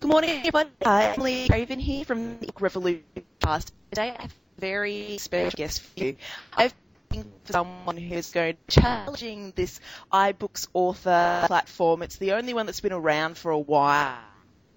Good morning, everyone. Uh, Emily Craven here from the Book Revolution Cast. Today I have a very special guest for you. I've been for someone who's going challenging this iBooks author platform. It's the only one that's been around for a while.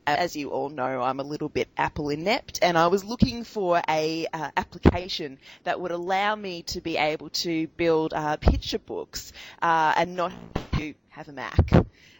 As you all know, I'm a little bit Apple inept, and I was looking for a uh, application that would allow me to be able to build uh, picture books uh, and not have to have a Mac.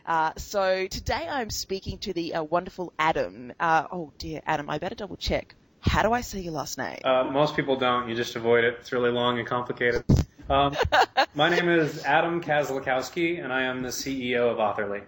Uh, so today I'm speaking to the uh, wonderful Adam. Uh, oh dear, Adam, I better double check. How do I say your last name? Uh, most people don't. You just avoid it. It's really long and complicated. Um, my name is Adam Kazlakowski, and I am the CEO of Authorly.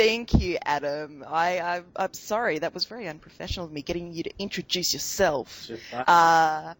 Thank you, Adam. I, I, I'm sorry, that was very unprofessional of me getting you to introduce yourself. Uh,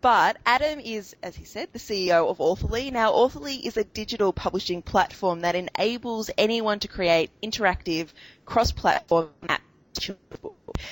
but Adam is, as he said, the CEO of Authorly. Now, Authorly is a digital publishing platform that enables anyone to create interactive cross-platform apps.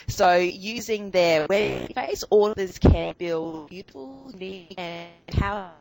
So using their web interface, authors can build beautiful, unique, and powerful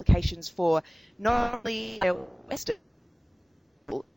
applications for not only their Western,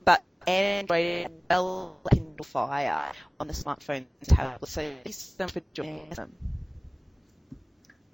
but Android as well Kindle Fire on the smartphones and tablets. So thanks for joining us.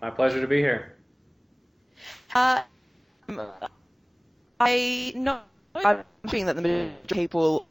My pleasure to be here. Uh, I know I'm hoping that the majority of people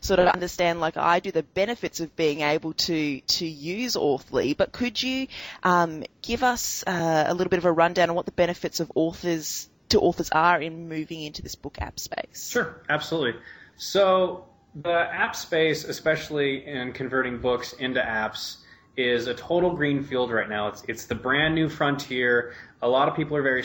sort of understand, like I do, the benefits of being able to to use Authorly, But could you um, give us uh, a little bit of a rundown on what the benefits of authors to authors are in moving into this book app space? Sure, absolutely. So the app space, especially in converting books into apps, is a total green field right now. It's it's the brand new frontier. A lot of people are very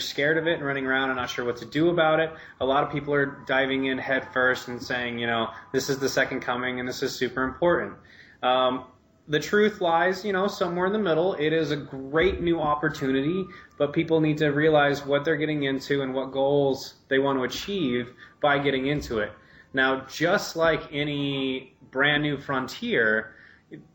scared of it and running around and not sure what to do about it. A lot of people are diving in head first and saying, you know, this is the second coming and this is super important. Um, the truth lies, you know, somewhere in the middle. It is a great new opportunity, but people need to realize what they're getting into and what goals they want to achieve by getting into it. Now, just like any brand new frontier,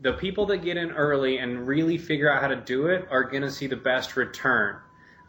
the people that get in early and really figure out how to do it are going to see the best return.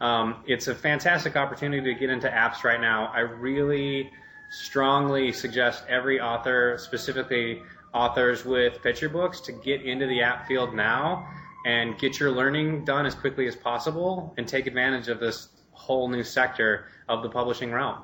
Um, it's a fantastic opportunity to get into apps right now. I really strongly suggest every author, specifically authors with picture books, to get into the app field now and get your learning done as quickly as possible and take advantage of this whole new sector of the publishing realm.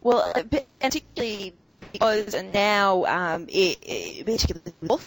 Well, particularly because now um, it, it, particularly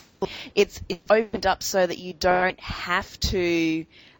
it's, it's opened up so that you don't have to uh,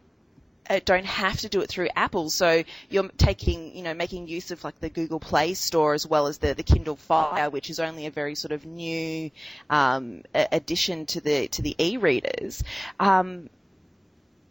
don't have to do it through Apple. So you're taking, you know, making use of like the Google Play Store as well as the, the Kindle Fire, which is only a very sort of new um, addition to the to the e-readers. Um,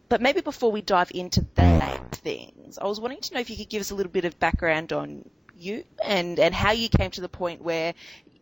but maybe before we dive into that things, I was wanting to know if you could give us a little bit of background on you and, and how you came to the point where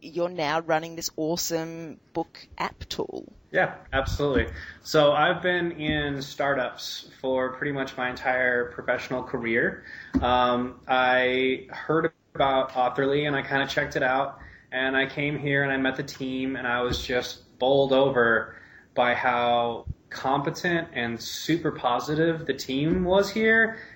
you're now running this awesome book app tool. Yeah, absolutely. So I've been in startups for pretty much my entire professional career. Um, I heard about Authorly and I kind of checked it out. And I came here and I met the team and I was just bowled over by how competent and super positive the team was here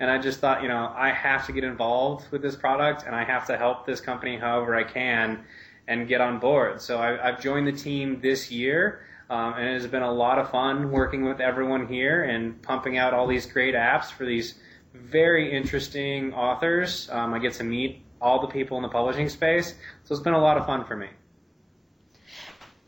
and I just thought, you know, I have to get involved with this product and I have to help this company however I can and get on board. So I, have joined the team this year, um, and it has been a lot of fun working with everyone here and pumping out all these great apps for these very interesting authors. Um, I get to meet all the people in the publishing space, so it's been a lot of fun for me.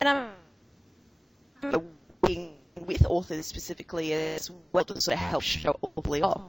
And I'm working with authors specifically as well to sort of help show Authorly off.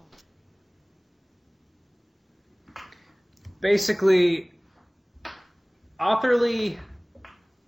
basically, Authorly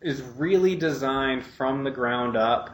is really designed from the ground up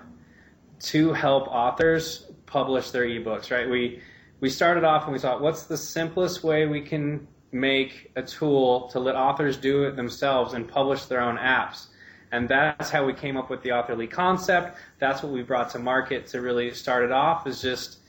to help authors publish their ebooks, right? We we started off and we thought, what's the simplest way we can make a tool to let authors do it themselves and publish their own apps? And that's how we came up with the Authorly concept. That's what we brought to market to really start it off is just,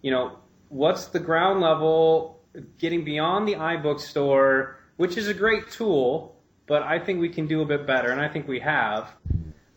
you know, what's the ground level getting beyond the iBooks Author, which is a great tool, but I think we can do a bit better, and I think we have.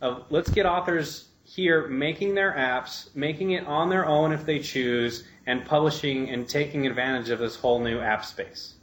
Of let's get authors here making their apps, making it on their own if they choose, and publishing and taking advantage of this whole new app space.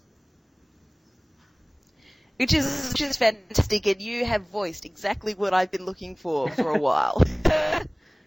which is which is fantastic, and you have voiced exactly what I've been looking for for a while.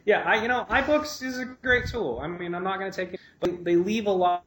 yeah, I you know iBooks is a great tool. I mean, I'm not going to take it, but they leave a lot.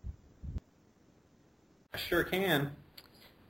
I sure can.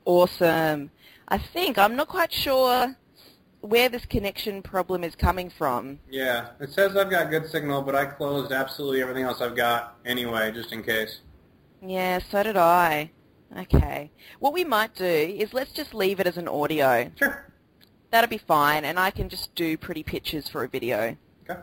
Awesome. I think I'm not quite sure where this connection problem is coming from. Yeah, it says I've got good signal, but I closed absolutely everything else I've got anyway, just in case. Yeah, so did I. Okay. What we might do is let's just leave it as an audio. Sure. That'll be fine, and I can just do pretty pictures for a video. Okay.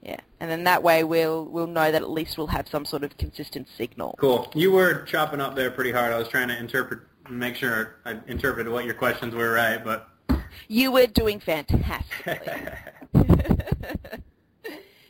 Yeah, and then that way we'll we'll know that at least we'll have some sort of consistent signal. Cool. You were chopping up there pretty hard. I was trying to interpret, make sure I interpreted what your questions were right, but you were doing fantastically.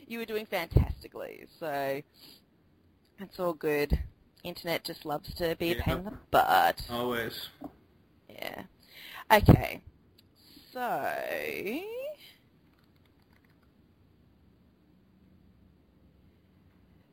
you were doing fantastically. So it's all good. Internet just loves to be a pain in the butt. Always. Yeah. Okay. So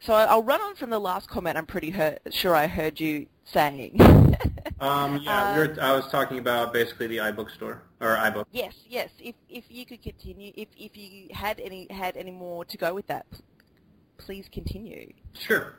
So I'll run on from the last comment. I'm pretty sure I heard you saying. um, yeah, uh, I was talking about basically the iBooks Author or iBook. Yes, yes. If if you could continue, if if you had any had any more to go with that, please continue. Sure.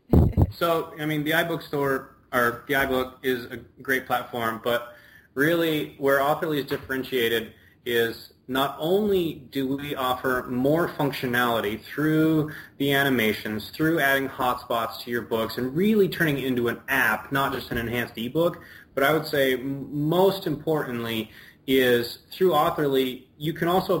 so, I mean, the iBooks Author or the iBook is a great platform, but really where Authorly is differentiated is not only do we offer more functionality through the animations, through adding hotspots to your books and really turning it into an app, not just an enhanced ebook, but I would say most importantly is through Authorly, you can also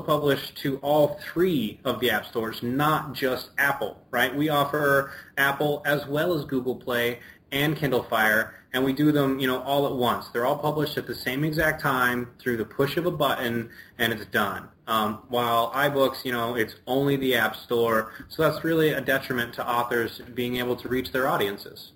publish to all three of the app stores, not just Apple, right? We offer Apple as well as Google Play and Kindle Fire, and we do them, you know, all at once. They're all published at the same exact time through the push of a button, and it's done. Um, while iBooks, you know, it's only the App Store, so that's really a detriment to authors being able to reach their audiences.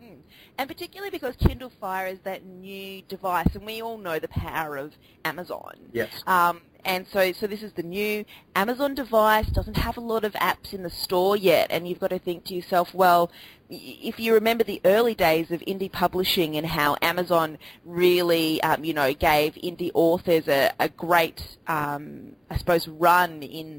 Hmm. And particularly because Kindle Fire is that new device, and we all know the power of Amazon. Yes. Um, and so, so this is the new Amazon device, doesn't have a lot of apps in the store yet, and you've got to think to yourself, well, if you remember the early days of indie publishing and how Amazon really, um, you know, gave indie authors a, a great, um, I suppose, run in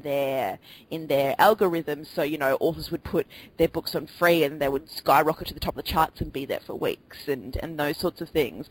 their in their algorithms. So you know, authors would put their books on free and they would skyrocket to the top of the charts and be there for weeks and and those sorts of things.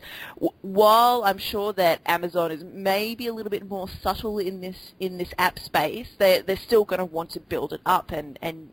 while I'm sure that Amazon is maybe a little bit more subtle in this in this app space, they they're still going to want to build it up and and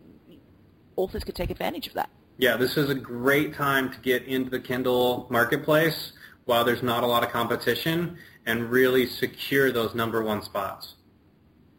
authors could take advantage of that. Yeah, this is a great time to get into the Kindle marketplace while there's not a lot of competition and really secure those number one spots.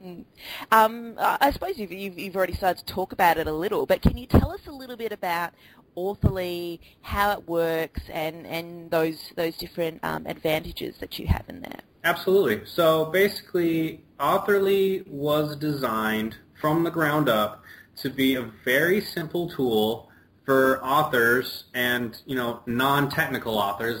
Mm. Um, I suppose you've, you've, you've, already started to talk about it a little, but can you tell us a little bit about Authorly, how it works, and, and those those different um, advantages that you have in there? Absolutely. So basically, Authorly was designed from the ground up to be a very simple tool for authors and you know non-technical authors.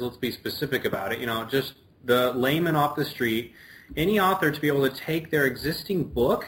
Let's be specific about it. You know, just the layman off the street, any author to be able to take their existing book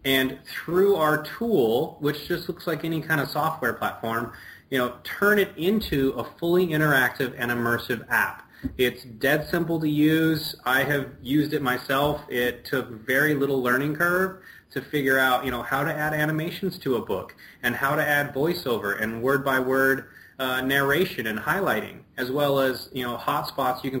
and through our tool, which just looks like any kind of software platform, you know, turn it into a fully interactive and immersive app. It's dead simple to use. I have used it myself. It took very little learning curve to figure out, you know, how to add animations to a book and how to add voiceover and word-by-word uh, narration and highlighting, as well as, you know, hotspots you can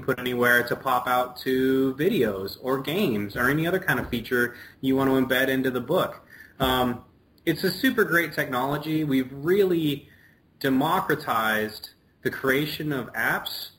put anywhere to pop out to videos or games or any other kind of feature you want to embed into the book. Um, it's a super great technology. We've really democratized the creation of apps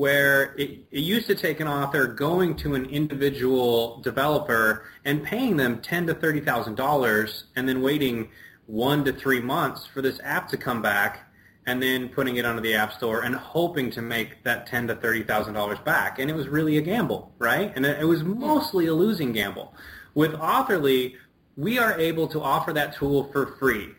where it, it, used to take an author going to an individual developer and paying them ten to thirty thousand dollars, and then waiting one to three months for this app to come back, and then putting it onto the app store and hoping to make that ten to thirty thousand dollars back. And it was really a gamble, right? And it was mostly a losing gamble. With Authorly, we are able to offer that tool for free.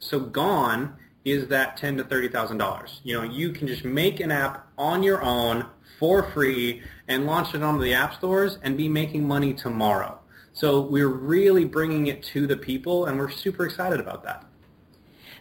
So gone is that ten to thirty thousand dollars. You know, you can just make an app on your own for free and launch it onto the app stores and be making money tomorrow. So we're really bringing it to the people, and we're super excited about that.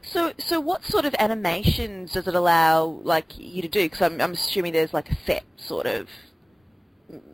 So, so what sort of animations does it allow, like, you to do? Because I'm, I'm assuming there's like a set sort of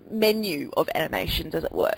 menu of animations, as it were.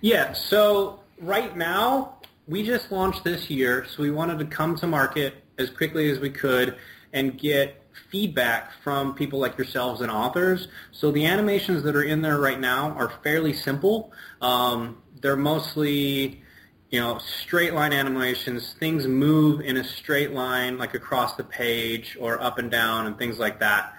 Yeah. So right now, we just launched this year, so we wanted to come to market as quickly as we could and get feedback from people like yourselves and authors. So the animations that are in there right now are fairly simple. Um, they're mostly you know, straight line animations, things move in a straight line like across the page or up and down and things like that.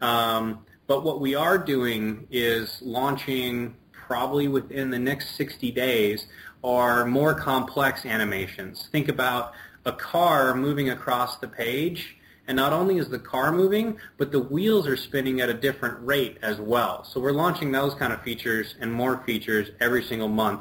Um, but what we are doing is launching probably within the next 60 days are more complex animations. Think about a car moving across the page and not only is the car moving, but the wheels are spinning at a different rate as well. So we're launching those kind of features and more features every single month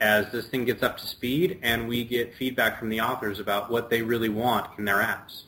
as this thing gets up to speed and we get feedback from the authors about what they really want in their apps.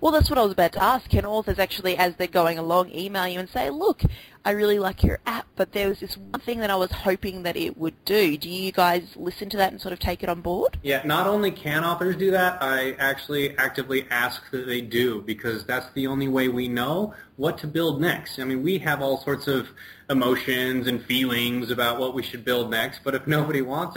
Well, that's what I was about to ask. Can authors actually, as they're going along, email you and say, look, I really like your app, but there was this one thing that I was hoping that it would do. Do you guys listen to that and sort of take it on board? Yeah, not only can authors do that, I actually actively ask that they do because that's the only way we know what to build next. I mean, we have all sorts of emotions and feelings about what we should build next, but if nobody wants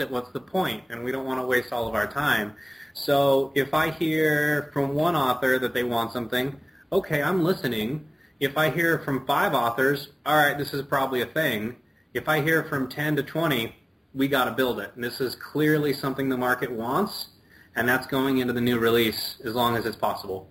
it, what's the point? And we don't want to waste all of our time. So if I hear from one author that they want something, okay, I'm listening. If I hear from five authors, all right, this is probably a thing. If I hear from 10 to 20, we got to build it. And this is clearly something the market wants, and that's going into the new release as long as it's possible.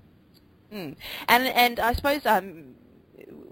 Mm. And and I suppose um,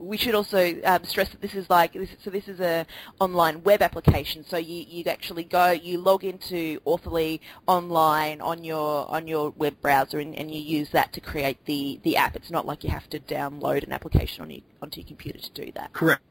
we should also um, stress that this is like this, so this is a online web application. So you you actually go you log into Authorly online on your on your web browser and, and you use that to create the the app. It's not like you have to download an application on your, onto your computer to do that. Correct.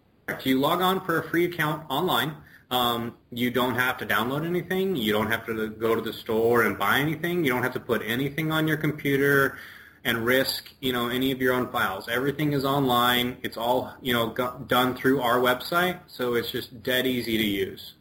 You log on for a free account online. Um, you don't have to download anything. You don't have to go to the store and buy anything. You don't have to put anything on your computer and risk, you know, any of your own files. Everything is online. It's all, you know, done through our website, so it's just dead easy to use.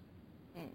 Hmm.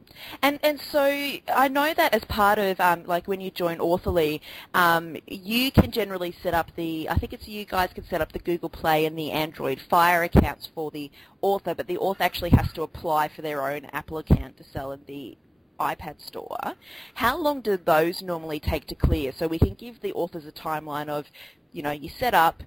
And and so I know that as part of um, like when you join Authorly, um, you can generally set up the I think it's you guys can set up the Google Play and the Android Fire accounts for the author, but the author actually has to apply for their own Apple account to sell in the iPad store, how long do those normally take to clear? So we can give the authors a timeline of, you know, you set up,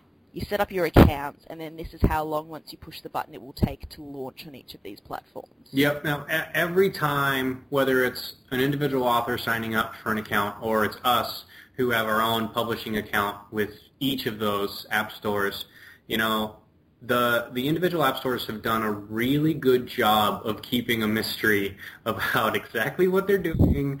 you set up your accounts, and then this is how long once you push the button it will take to launch on each of these platforms. Yep. Now, every time, whether it's an individual author signing up for an account or it's us who have our own publishing account with each of those app stores, you know, the the individual app stores have done a really good job of keeping a mystery about exactly what they're doing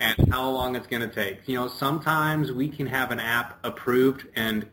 and how long it's going to take. You know, sometimes we can have an app approved and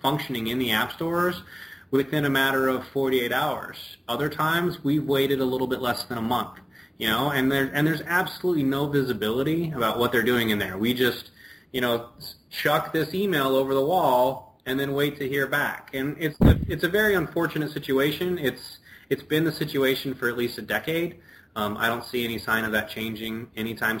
functioning in the app stores within a matter of 48 hours. Other times we've waited a little bit less than a month. You know, and there and there's absolutely no visibility about what they're doing in there. We just, you know, chuck this email over the wall and then wait to hear back. And it's a, it's a very unfortunate situation. It's it's been the situation for at least a decade. Um, I don't see any sign of that changing anytime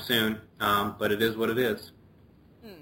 soon, um, but it is what it is. Hmm.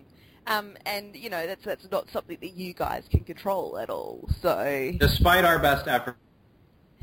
Um, and you know that's that's not something that you guys can control at all. So, despite our best effort,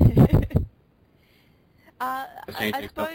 uh, I, I suppose,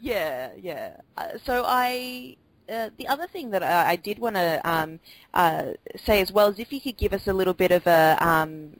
yeah, yeah. Uh, so I uh, the other thing that I, I did want to um, uh, say as well is if you could give us a little bit of a, um,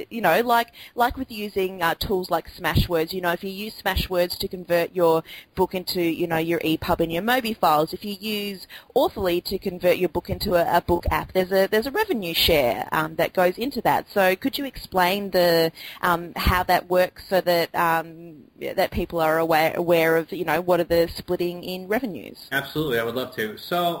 you know, like like with using uh, tools like Smashwords, you know, if you use Smashwords to convert your book into, you know, your EPUB and your Mobi files, if you use Authorly to convert your book into a, a book app, there's a there's a revenue share um, that goes into that. So could you explain the um, how that works so that um, that people are aware aware of, you know, what are the splitting in revenues? Absolutely, I would love to. So,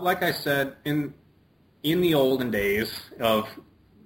like I said, in in the olden days of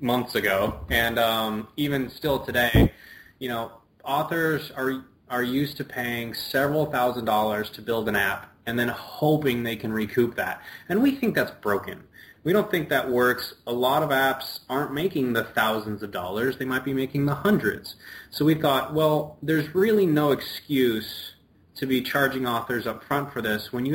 months ago, and um, even still today, you know, authors are are used to paying several thousand dollars to build an app and then hoping they can recoup that. And we think that's broken. We don't think that works. A lot of apps aren't making the thousands of dollars. They might be making the hundreds. So we thought, well, there's really no excuse to be charging authors up front for this when you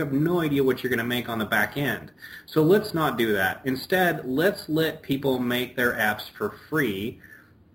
have no idea what you're going to make on the back end. So let's not do that. Instead, let's let people make their apps for free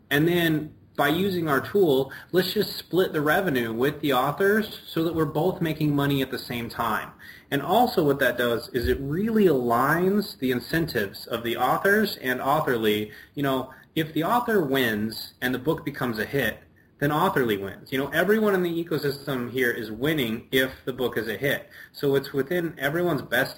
and then by using our tool, let's just split the revenue with the authors so that we're both making money at the same time. And also what that does is it really aligns the incentives of the authors and Authorly. You know, if the author wins and the book becomes a hit, then Authorly wins. You know, everyone in the ecosystem here is winning if the book is a hit. So it's within everyone's best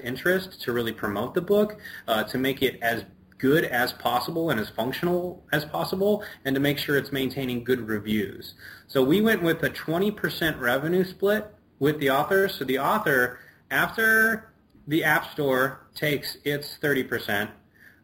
interest to really promote the book, uh, to make it as good as possible and as functional as possible and to make sure it's maintaining good reviews. So we went with a 20% revenue split with the author. So the author, after the App Store takes its 30%,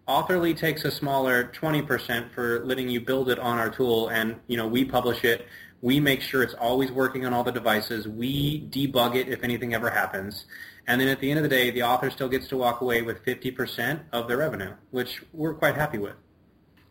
Authorly takes a smaller 20% for letting you build it on our tool and, you know, we publish it. We make sure it's always working on all the devices. We debug it if anything ever happens. And then at the end of the day, the author still gets to walk away with 50% of their revenue, which we're quite happy with.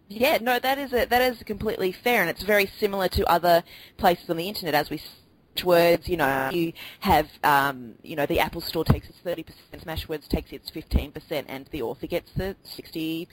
Yeah, no, that is a, that is completely fair, and it's very similar to other places on the internet. As we Smashwords, you know, you have, um, you know, the Apple Store takes its 30%, Smashwords takes its 15%, and the author gets the 60,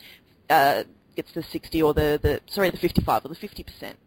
uh, gets the 60 or the, the sorry the 55 or the 50 percent.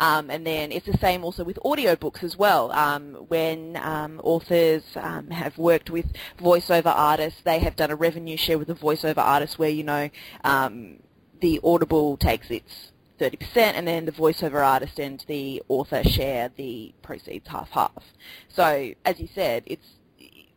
Um, and then it's the same also with audiobooks as well. Um, when um, authors um, have worked with voiceover artists they have done a revenue share with the voiceover artist where you know um, the audible takes its 30% and then the voiceover artist and the author share the proceeds half half. So as you said it's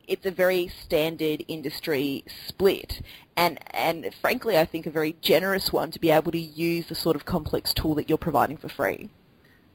it's a very standard industry split. And and frankly I think a very generous one to be able to use the sort of complex tool that you're providing for free.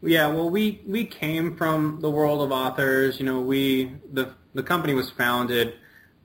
Yeah, well we we came from the world of authors, you know, we the the company was founded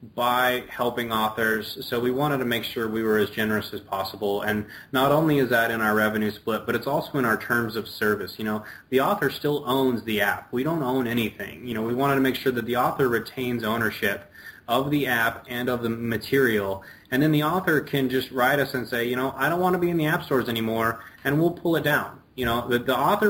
by helping authors. So we wanted to make sure we were as generous as possible. And not only is that in our revenue split, but it's also in our terms of service. You know, the author still owns the app. We don't own anything. You know, we wanted to make sure that the author retains ownership of the app and of the material. And then the author can just write us and say, you know, I don't want to be in the app stores anymore, and we'll pull it down. You know, the, the author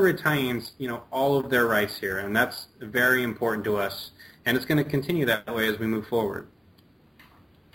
retains, you know, all of their rights here, and that's very important to us. And it's going to continue that way as we move forward.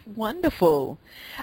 Wonderful.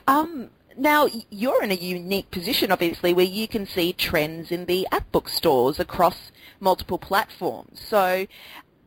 Um, now, you're in a unique position, obviously, where you can see trends in the app book stores across multiple platforms. So,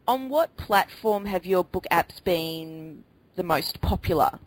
on what platform have your book apps been the most popular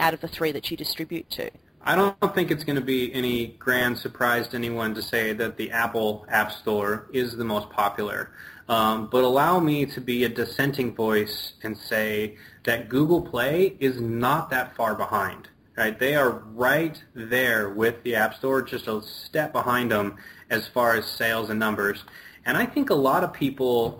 out of the three that you distribute to? I don't think it's going to be any grand surprise to anyone to say that the Apple App Store is the most popular. Um, but allow me to be a dissenting voice and say that Google Play is not that far behind. Right? They are right there with the App Store, just a step behind them as far as sales and numbers. And I think a lot of people,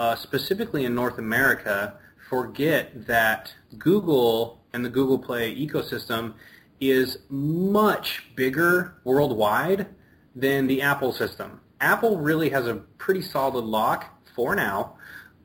uh, specifically in North America, forget that Google and the Google Play ecosystem is much bigger worldwide than the Apple system. Apple really has a pretty solid lock for now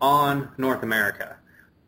on North America.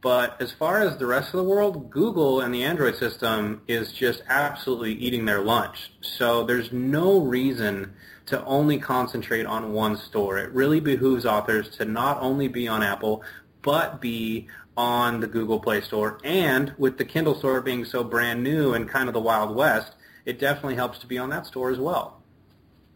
But as far as the rest of the world, Google and the Android system is just absolutely eating their lunch. So there's no reason to only concentrate on one store. It really behooves authors to not only be on Apple, but be on the Google Play Store. And with the Kindle Store being so brand new and kind of the Wild West, it definitely helps to be on that store as well.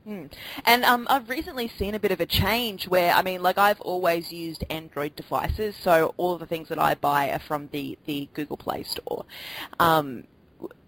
Mm. And um, I've recently seen a bit of a change where, I mean, like I've always used Android devices, so all of the things that I buy are from the, the Google Play Store. Um,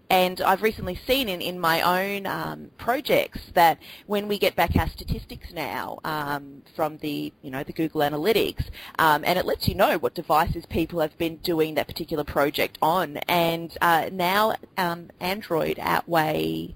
and I've recently seen in, in my own um, projects that when we get back our statistics now um, from the you know the Google Analytics, um, and it lets you know what devices people have been doing that particular project on, and uh, now um, Android outweigh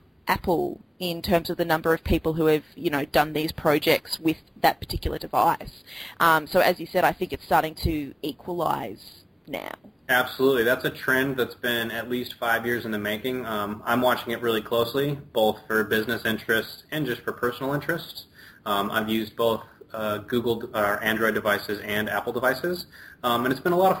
Apple in terms of the number of people who have, you know, done these projects with that particular device. Um, so as you said, I think it's starting to equalize now. Absolutely. That's a trend that's been at least five years in the making. Um, I'm watching it really closely, both for business interests and just for personal interests. Um, I've used both uh, Google or Android devices and Apple devices. Um, and it's been a lot of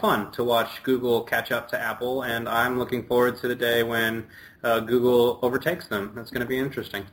fun to watch Google catch up to Apple, and I'm looking forward to the day when uh, Google overtakes them. That's going to be interesting.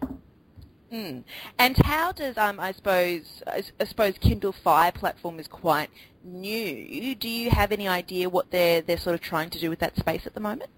Mm. And how does um, I suppose I, I, suppose Kindle Fire platform is quite new. Do you have any idea what they're they're sort of trying to do with that space at the moment?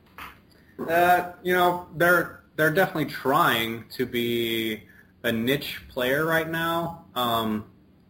Uh, you know, they're they're definitely trying to be a niche player right now. Um,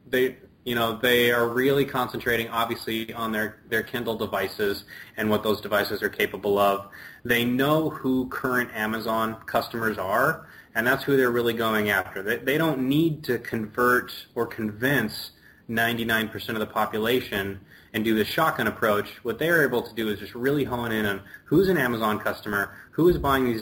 they you know they are really concentrating obviously on their their Kindle devices and what those devices are capable of. They know who current Amazon customers are, and that's who they're really going after. They, they don't need to convert or convince 99% of the population and do the shotgun approach, what they're able to do is just really hone in on who's an Amazon customer, who is buying these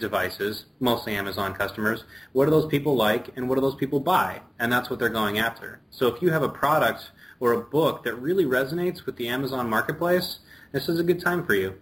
devices, mostly Amazon customers, what do those people like, and what do those people buy? And that's what they're going after. So if you have a product or a book that really resonates with the Amazon marketplace, this is a good time for you.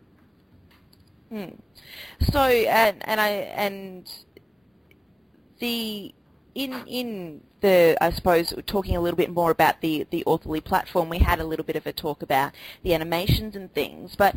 Hmm. So and and I and the in in the I suppose talking a little bit more about the the Authorly platform, we had a little bit of a talk about the animations and things, but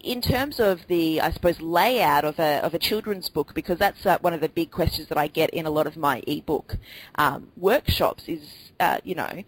in terms of the, I suppose, layout of a, of a children's book, because that's uh, one of the big questions that I get in a lot of my ebook um, workshops is, uh, you know,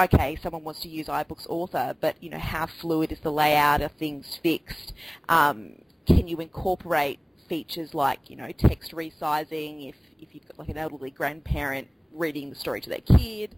okay, someone wants to use iBooks Author, but, you know, how fluid is the layout? Are things fixed? Um, can you incorporate features like, you know, text resizing if, if you've got like an elderly grandparent reading the story to their kid.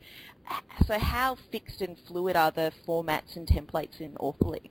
So how fixed and fluid are the formats and templates in Authorly?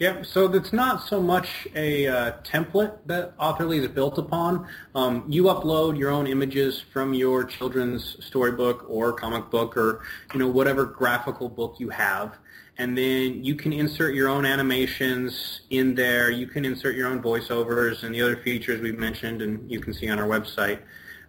Yeah, so it's not so much a uh, template that Authorly is built upon. Um, you upload your own images from your children's storybook or comic book or you know whatever graphical book you have, and then you can insert your own animations in there. You can insert your own voiceovers and the other features we've mentioned, and you can see on our website.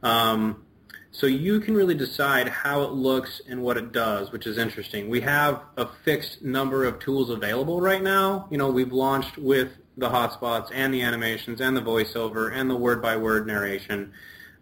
Um, so you can really decide how it looks and what it does, which is interesting. We have a fixed number of tools available right now. You know, we've launched with the hotspots and the animations and the voiceover and the word-by-word narration.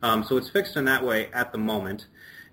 Um, so it's fixed in that way at the moment.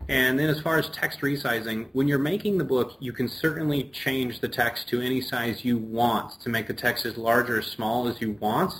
And then as far as text resizing, when you're making the book, you can certainly change the text to any size you want to make the text as large or as small as you want.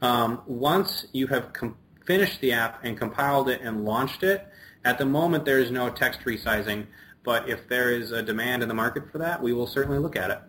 Um, once you have com- finished the app and compiled it and launched it, at the moment there is no text resizing, but if there is a demand in the market for that, we will certainly look at it.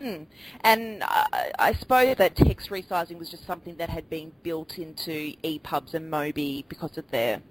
Hmm. And uh, I suppose that text resizing was just something that had been built into EPUBs and Mobi because of their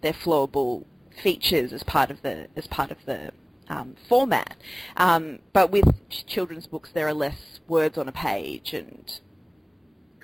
their flowable features as part of the as part of the um, format. Um, but with children's books, there are less words on a page, and,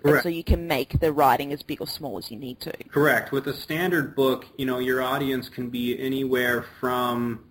and, so you can make the writing as big or small as you need to. Correct. With a standard book, you know, your audience can be anywhere from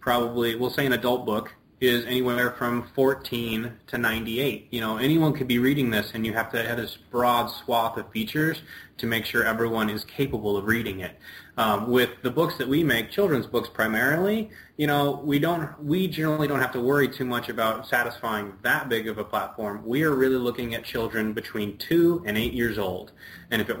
probably, we'll say, an adult book is anywhere from 14 to 98. You know, anyone could be reading this, and you have to have this broad swath of features to make sure everyone is capable of reading it. Um, with the books that we make, children's books primarily, you know, we don't, we generally don't have to worry too much about satisfying that big of a platform. We are really looking at children between two and eight years old, and if it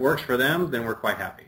works for them, then we're quite happy.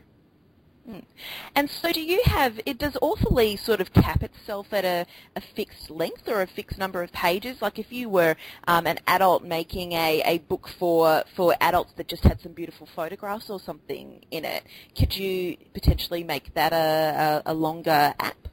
And so do you have, it does Authorly sort of cap itself at a, a fixed length or a fixed number of pages? Like if you were um, an adult making a, a book for, for adults that just had some beautiful photographs or something in it, could you potentially make that a, a, a longer app?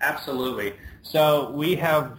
Absolutely. So we have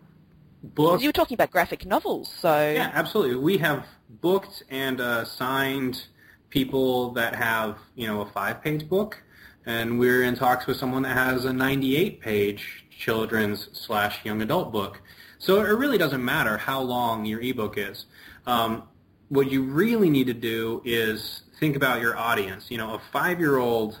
books. You were talking about graphic novels, so... Yeah, absolutely. We have booked and uh, signed people that have, you know, a five-page book, and we're in talks with someone that has a 98-page children's slash young adult book. So it really doesn't matter how long your ebook is. Um, what you really need to do is think about your audience. You know, a five-year-old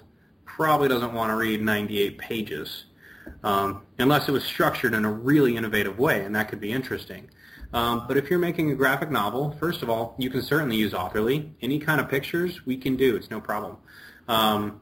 probably doesn't want to read 98 pages um, unless it was structured in a really innovative way, and that could be interesting. Um, but if you're making a graphic novel, first of all, you can certainly use Authorly. Any kind of pictures we can do. It's no problem. Um,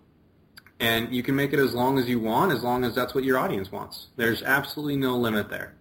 and you can make it as long as you want, as long as that's what your audience wants. There's absolutely no limit there.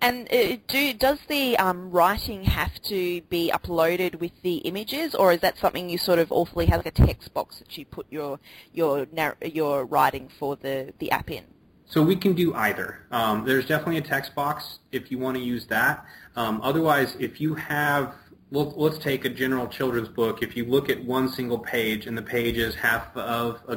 And uh, do, does the um, writing have to be uploaded with the images, or is that something you sort of Authorly have like a text box that you put your your your writing for the, the app in? So we can do either. Um, there's definitely a text box if you want to use that. Um, otherwise, if you have, let's take a general children's book. If you look at one single page and the page is half of a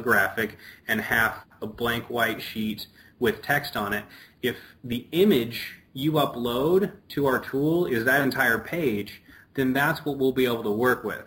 graphic and half a blank white sheet with text on it. If the image you upload to our tool is that entire page, then that's what we'll be able to work with.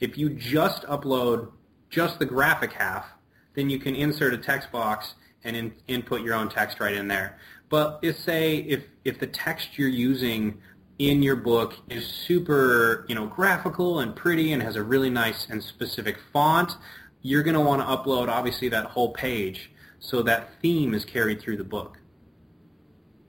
If you just upload just the graphic half, then you can insert a text box and in, input your own text right in there. But if say if if the text you're using in your book is super, you know, graphical and pretty and has a really nice and specific font, you're going to want to upload obviously that whole page so that theme is carried through the book.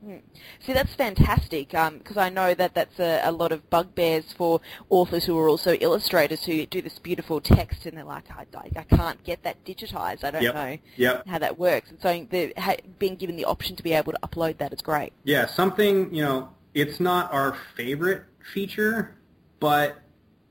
Hmm. See, that's fantastic because um, I know that that's a, a, lot of bugbears for authors who are also illustrators who do this beautiful text and they're like, I, I can't get that digitized. I don't yep. know yep. how that works. And so the, being given the option to be able to upload that is great. Yeah, something, you know, it's not our favorite feature, but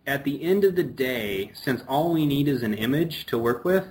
at the end of the day, since all we need is an image to work with,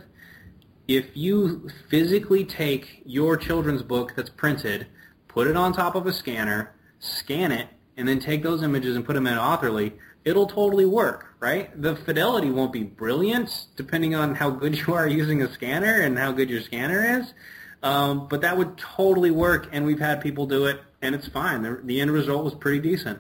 if you physically take your children's book that's printed – put it on top of a scanner, scan it, and then take those images and put them in Authorly, it'll totally work, right? The fidelity won't be brilliant depending on how good you are using a scanner and how good your scanner is. Um, but that would totally work, and we've had people do it, and it's fine. The, the end result was pretty decent.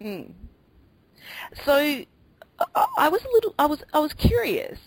Mm. So I was a little, I was, I was curious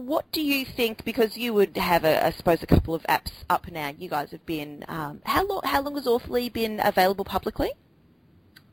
what do you think? Because you would have, a, I suppose, a couple of apps up now. You guys have been. Um, how long? How long has Authorly been available publicly?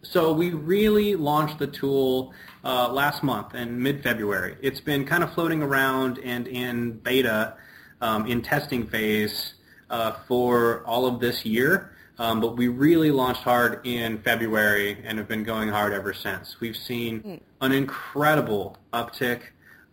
So we really launched the tool uh, last month in mid-February. It's been kind of floating around and in beta, um, in testing phase uh, for all of this year. Um, but we really launched hard in February and have been going hard ever since. We've seen mm. an incredible uptick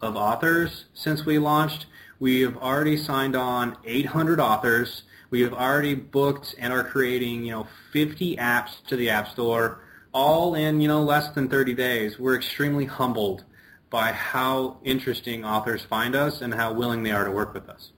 of authors since we launched. We have already signed on 800 authors. We have already booked and are creating, you know, 50 apps to the App Store, all in, you know, less than 30 days. We're extremely humbled by how interesting authors find us and how willing they are to work with us.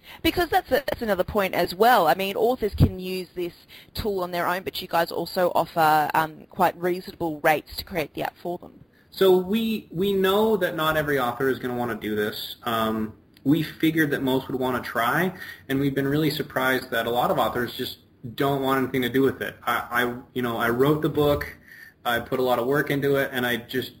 Because that's a, that's another point as well. I mean, authors can use this tool on their own, but you guys also offer um, quite reasonable rates to create the app for them. So we we know that not every author is going to want to do this. Um, we figured that most would want to try, and we've been really surprised that a lot of authors just don't want anything to do with it. I, I you know I wrote the book, I put a lot of work into it, and I just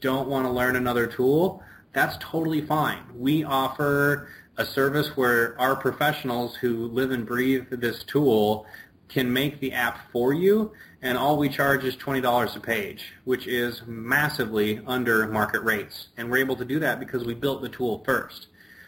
don't want to learn another tool. That's totally fine. We offer a service where our professionals who live and breathe this tool can make the app for you and all we charge is $20 a page, which is massively under market rates. And we're able to do that because we built the tool first.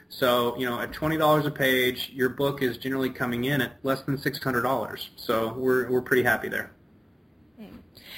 So, you know, at $20 a page, your book is generally coming in at less than $600. So we're, we're pretty happy there.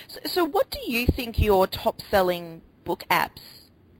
So, so what do you think your top-selling book apps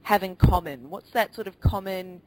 have in common? What's that sort of common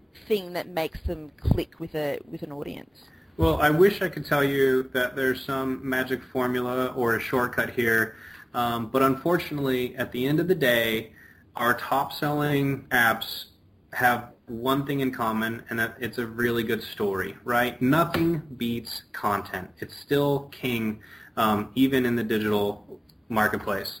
thing that makes them click with a with an audience? Well, I wish I could tell you that there's some magic formula or a shortcut here, um, but unfortunately, at the end of the day, our top-selling apps have one thing in common, and it's a really good story, right? Nothing beats content. It's still king, um, even in the digital marketplace.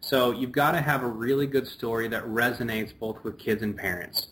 So you've got to have a really good story that resonates both with kids and parents.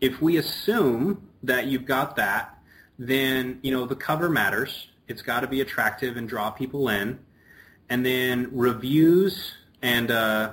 If we assume that you've got that, then you know the cover matters. It's got to be attractive and draw people in, and then reviews and uh,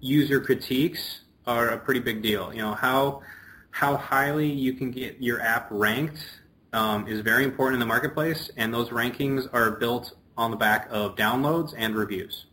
user critiques are a pretty big deal. You know how how highly you can get your app ranked um, is very important in the marketplace, and those rankings are built on the back of downloads and reviews.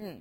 Mm.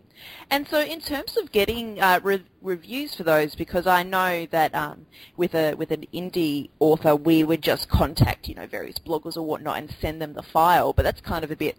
And so, in terms of getting uh, re- reviews for those, because I know that um, with a with an indie author, we would just contact you know various bloggers or whatnot and send them the file, but that's kind of a bit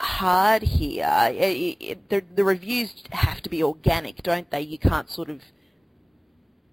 hard here. It, it, the, the reviews have to be organic, don't they? You can't sort of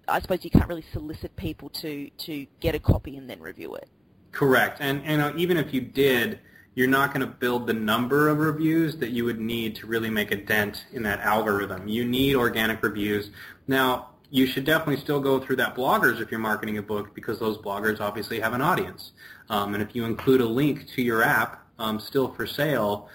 I suppose you can't really solicit people to, to get a copy and then review it. Correct. And, and uh, even if you did, you're not going to build the number of reviews that you would need to really make a dent in that algorithm. You need organic reviews. Now, you should definitely still go through that bloggers if you're marketing a book because those bloggers obviously have an audience. Um, and if you include a link to your app um, still for sale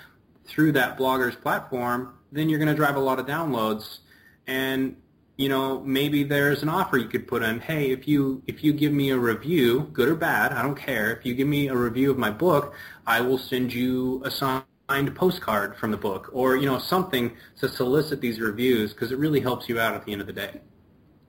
through that bloggers platform, then you're going to drive a lot of downloads. And you know, maybe there's an offer you could put in. Hey, if you if you give me a review, good or bad, I don't care. If you give me a review of my book, I will send you a signed postcard from the book, or you know, something to solicit these reviews because it really helps you out at the end of the day.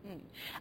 Hmm.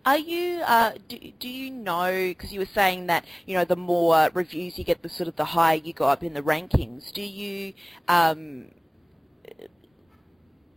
Are you? Uh, do, do you know? Because you were saying that you know the more reviews you get, the sort of the higher you go up in the rankings. Do you? Um,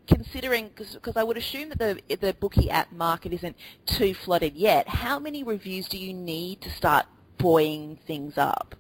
considering, because I would assume that the the bookie app market isn't too flooded yet, how many reviews do you need to start buoying things up?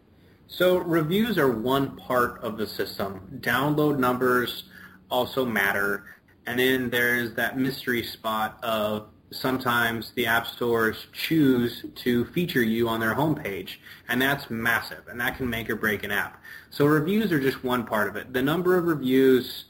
So reviews are one part of the system. Download numbers also matter. And then there's that mystery spot of sometimes the app stores choose to feature you on their homepage. And that's massive. And that can make or break an app. So reviews are just one part of it. The number of reviews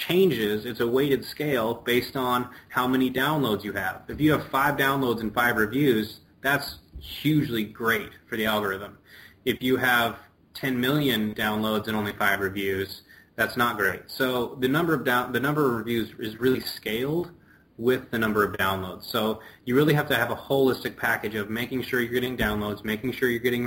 changes. It's a weighted scale based on how many downloads you have. If you have five downloads and five reviews, that's hugely great for the algorithm. If you have 10 million downloads and only five reviews, that's not great. So the number of down, the number of reviews is really scaled with the number of downloads. So you really have to have a holistic package of making sure you're getting downloads, making sure you're getting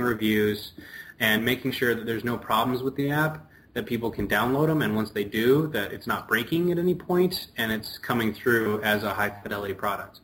reviews, and making sure that there's no problems with the app that people can download them, and once they do, that it's not breaking at any point, and it's coming through as a high fidelity product.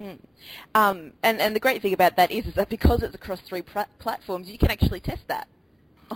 Hmm. Um, and, and the great thing about that is, is that because it's across three pr- platforms, you can actually test that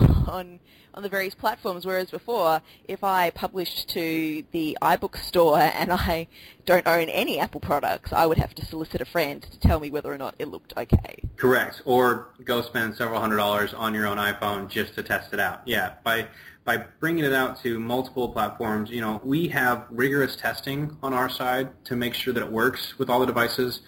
on on the various platforms. Whereas before, if I published to the iBook store and I don't own any Apple products, I would have to solicit a friend to tell me whether or not it looked okay. Correct. Or go spend several hundred dollars on your own iPhone just to test it out. Yeah. By by bringing it out to multiple platforms, you know, we have rigorous testing on our side to make sure that it works with all the devices.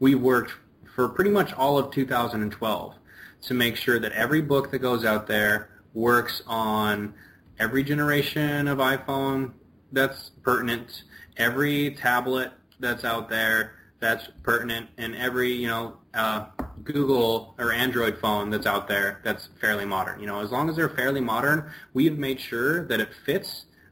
We worked for pretty much all of 2012 to make sure that every book that goes out there works on every generation of iPhone that's pertinent, every tablet that's out there that's pertinent, and every you know uh, Google or Android phone that's out there that's fairly modern. You know, as long as they're fairly modern, we've made sure that it fits,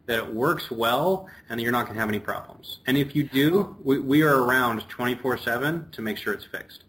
that it works well, and that you're not going to have any problems. And if you do, we, we are around 24/7 to make sure it's fixed.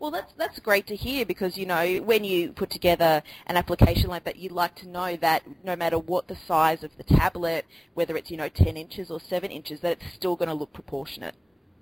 Well, that's that's great to hear because you know when you put together an application like that, you'd like to know that no matter what the size of the tablet, whether it's you know 10 inches or 7 inches, that it's still going to look proportionate.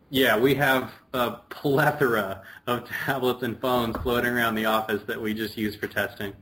Yeah, we have a plethora of tablets and phones floating around the office that we just use for testing.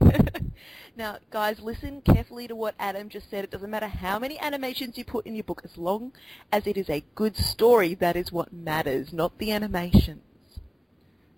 now, guys, listen carefully to what Adam just said. It doesn't matter how many animations you put in your book, as long as it is a good story, that is what matters, not the animation.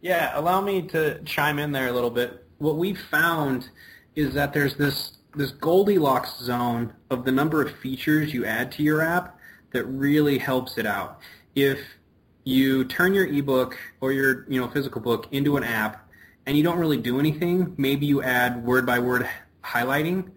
Yeah, allow me to chime in there a little bit. What we've found is that there's this this Goldilocks zone of the number of features you add to your app that really helps it out. If you turn your ebook or your you know physical book into an app and you don't really do anything, maybe you add word by word highlighting,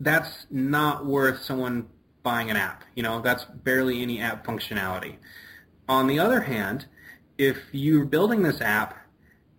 that's not worth someone buying an app. You know, that's barely any app functionality. On the other hand, if you're building this app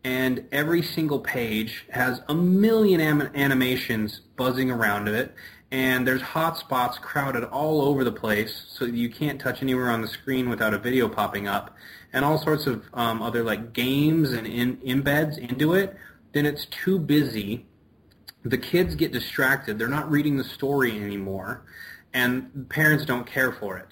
and every single page has a million anim- animations buzzing around it, and there's hotspots crowded all over the place, so you can't touch anywhere on the screen without a video popping up, and all sorts of um, other like games and in- embeds into it, then it's too busy. The kids get distracted. They're not reading the story anymore, and parents don't care for it.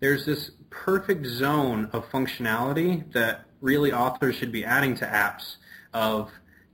There's this perfect zone of functionality that really authors should be adding to apps of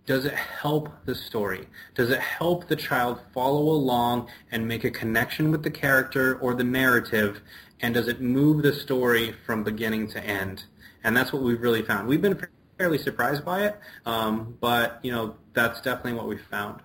does it help the story? Does it help the child follow along and make a connection with the character or the narrative? And does it move the story from beginning to end? And that's what we've really found. We've been fairly surprised by it, um, but you know that's definitely what we've found.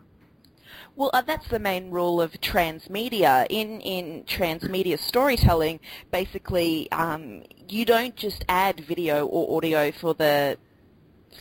Well, uh, that's the main rule of transmedia. In in transmedia storytelling, basically, um, you don't just add video or audio for the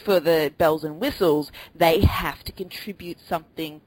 for the bells and whistles. They have to contribute something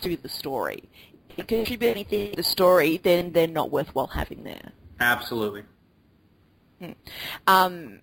to the story. If they contribute anything to the story, then they're not worthwhile having there. Absolutely. Hmm. Um,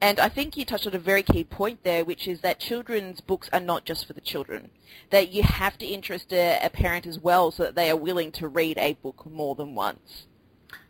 and I think you touched on a very key point there, which is that children's books are not just for the children. That you have to interest a, a parent as well so that they are willing to read a book more than once.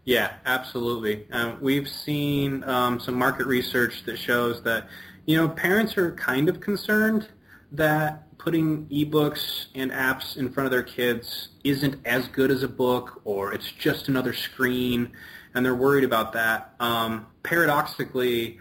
Yeah, absolutely. Um, we've seen um, some market research that shows that, you know, parents are kind of concerned that putting ebooks and apps in front of their kids isn't as good as a book or it's just another screen, and they're worried about that. Um, paradoxically,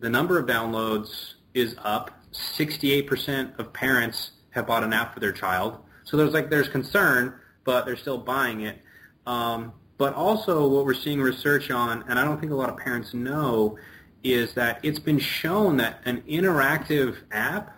the number of downloads is up. 68% of parents have bought an app for their child. So there's like there's concern, but they're still buying it. Um, but also what we're seeing research on, and I don't think a lot of parents know, is that it's been shown that an interactive app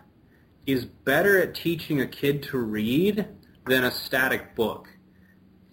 is better at teaching a kid to read than a static book.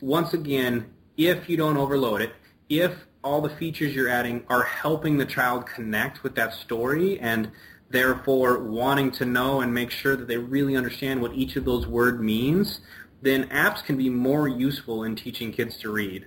Once again, if you don't overload it, if all the features you're adding are helping the child connect with that story and therefore wanting to know and make sure that they really understand what each of those words means, then apps can be more useful in teaching kids to read.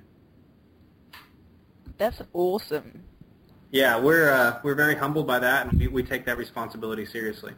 That's awesome. Yeah, we're uh, we're very humbled by that, and we, we take that responsibility seriously.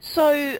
So,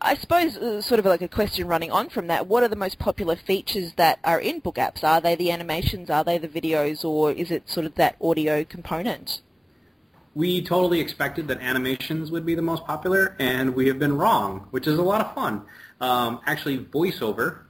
I suppose, uh, sort of like a question running on from that, what are the most popular features that are in book apps? Are they the animations? Are they the videos? Or is it sort of that audio component? We totally expected that animations would be the most popular, and we have been wrong, which is a lot of fun. Um, actually, voiceover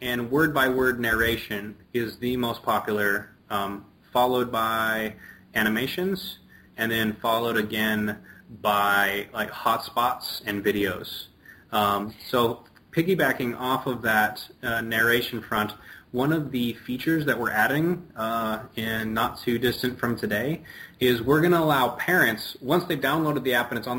and word-by-word narration is the most popular, um, followed by animations, and then followed again by like hotspots and videos. Um, so piggybacking off of that uh, narration front, one of the features that we're adding uh, in not too distant from today is we're going to allow parents, once they've downloaded the app and it's on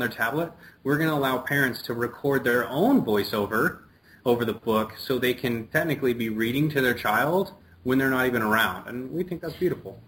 their tablet, we're going to allow parents to record their own voiceover over the book so they can technically be reading to their child when they're not even around. And we think that's beautiful.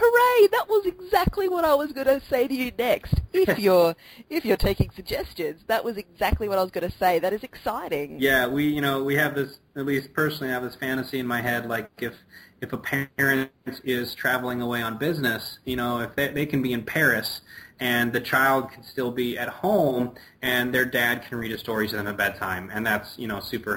Hooray! That was exactly what I was going to say to you next. If you're if you're taking suggestions, that was exactly what I was going to say. That is exciting. Yeah, we you know we have this at least personally I have this fantasy in my head like if if a parent is traveling away on business, you know, if they, they can be in Paris and the child can still be at home and their dad can read a story to them at bedtime and that's you know super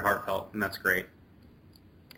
heartfelt and that's great.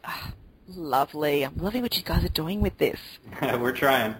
Ah, Lovely. I'm loving what you guys are doing with this. We're trying.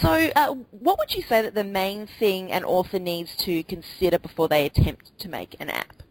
So, uh, what would you say that the main thing an author needs to consider before they attempt to make an app?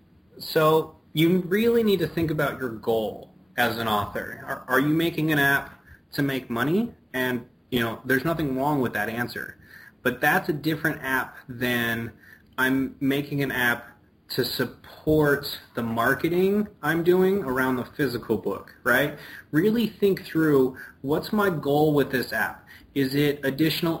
So, you really need to think about your goal as an author. Are, are you making an app to make money? And, you know, there's nothing wrong with that answer. But that's a different app than I'm making an app to support the marketing I'm doing around the physical book, right? Really think through what's my goal with this app? Is it additional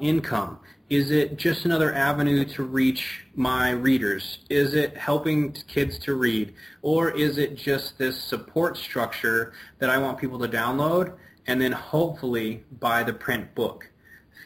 income? Is it just another avenue to reach my readers? Is it helping kids to read? Or is it just this support structure that I want people to download and then hopefully buy the print book?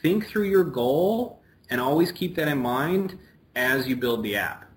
Think through your goal and always keep that in mind as you build the app.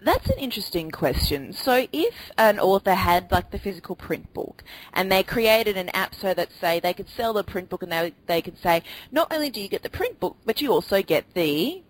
That's an interesting question. So if an author had like the physical print book and they created an app so that say they could sell the print book and they, they could say not only do you get the print book but you also get the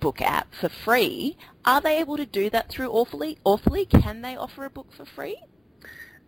book app for free, are they able to do that through Authorly? Authorly, can they offer a book for free?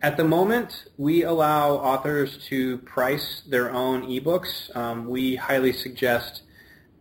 At the moment, we allow authors to price their own ebooks. Um, we highly suggest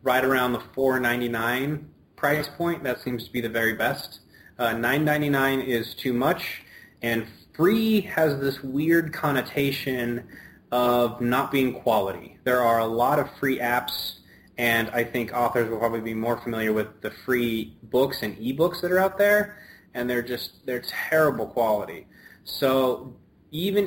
right around the 4.99 price point. That seems to be the very best. Uh, $9.99 is too much, and free has this weird connotation of not being quality. There are a lot of free apps, and I think authors will probably be more familiar with the free books and ebooks that are out there, and they're just they're terrible quality. So even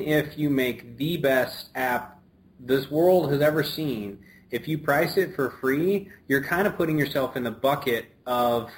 if you make the best app this world has ever seen, if you price it for free, you're kind of putting yourself in the bucket of,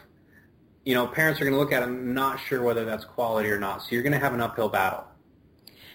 you know, parents are going to look at it not sure whether that's quality or not. So you're going to have an uphill battle.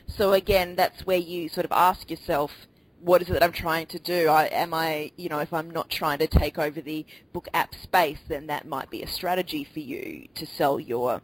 So again, that's where you sort of ask yourself, what is it that I'm trying to do? I, am I, you know, if I'm not trying to take over the book app space, then that might be a strategy for you to sell your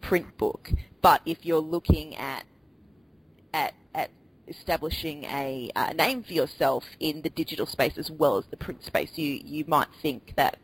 print book. But if you're looking at at at establishing a uh, name for yourself in the digital space as well as the print space, you you might think that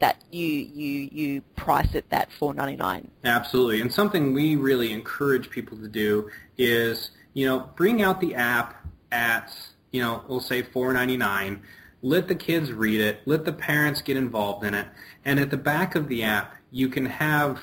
that you you you price it that four ninety nine. Absolutely, and something we really encourage people to do is you know bring out the app at you know we'll say four ninety nine. Let the kids read it. Let the parents get involved in it. And at the back of the app, you can have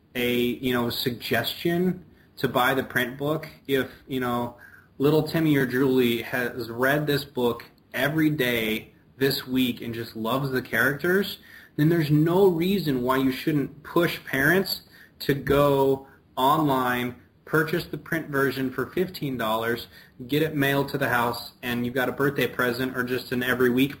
a you know suggestion to buy the print book if you know little Timmy or Julie has read this book every day this week and just loves the characters, then there's no reason why you shouldn't push parents to go online, purchase the print version for $15, get it mailed to the house, and you've got a birthday present or just an every week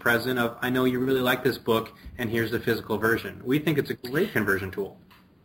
present of, I know you really like this book, and here's the physical version. We think it's a great conversion tool.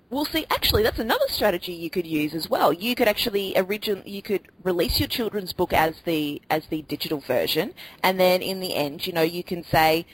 Well, see, actually, that's another strategy you could use as well. You could actually origin, you could release your children's book as the as the digital version, and then in the end, you know, you can say,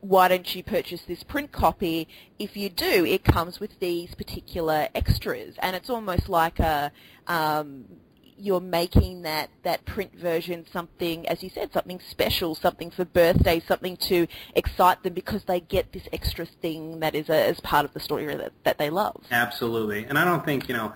why don't you purchase this print copy? If you do, it comes with these particular extras, and it's almost like a um, you're making that, that print version something, as you said, something special, something for birthday, something to excite them because they get this extra thing that is a, as part of the story that, that they love. Absolutely. And I don't think, you know,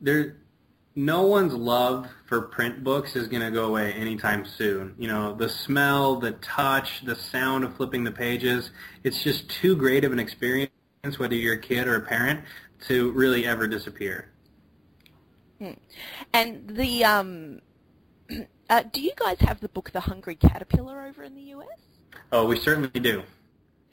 there, no one's love for print books is going to go away anytime soon. You know, the smell, the touch, the sound of flipping the pages, it's just too great of an experience, whether you're a kid or a parent, to really ever disappear. Hmm. And the um, uh, do you guys have the book The Hungry Caterpillar over in the US? Oh, we certainly do.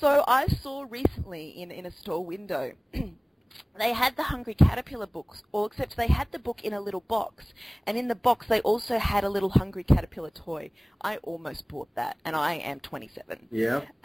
So I saw recently in in a store window they had the Hungry Caterpillar books, all except they had the book in a little box, and in the box they also had a little Hungry Caterpillar toy. I almost bought that, and I am 27. Yeah.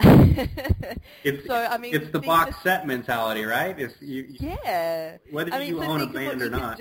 it's, so I mean, it's the box set mentality, right? It's you, yeah. Whether I mean, you so own a band or not.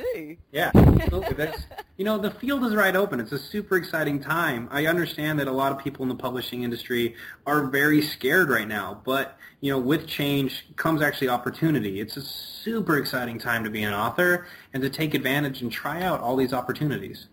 Yeah, absolutely. That's you know the field is right open. It's a super exciting time. I understand that a lot of people in the publishing industry are very scared right now, but you know with change comes actually opportunity. It's a super exciting time to be an author and to take advantage and try out all these opportunities.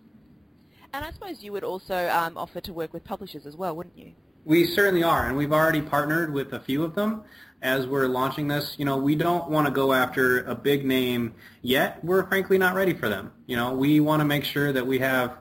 And I suppose you would also um, offer to work with publishers as well, wouldn't you? We certainly are, and we've already partnered with a few of them as we're launching this. You know, we don't want to go after a big name yet. We're frankly not ready for them. You know, we want to make sure that we have,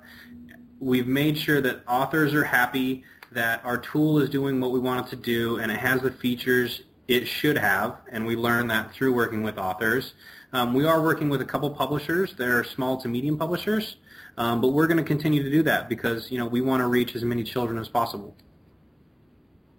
we've made sure that authors are happy, that our tool is doing what we want it to do, and it has the features it should have, and we learned that through working with authors. Um, we are working with a couple publishers. They're small to medium publishers, um, but we're going to continue to do that because you know we want to reach as many children as possible.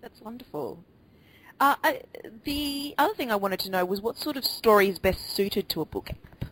That's wonderful. Uh, I, the other thing I wanted to know was what sort of story is best suited to a book app?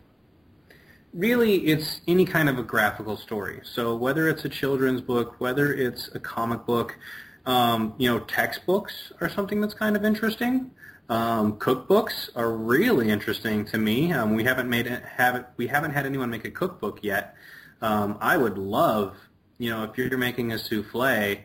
Really, it's any kind of a graphical story. So whether it's a children's book, whether it's a comic book, um, you know, textbooks are something that's kind of interesting. Um, cookbooks are really interesting to me. Um, we haven't made it, have we haven't had anyone make a cookbook yet. Um, I would love, you know, if you're making a souffle